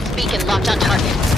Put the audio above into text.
Last beacon locked on target.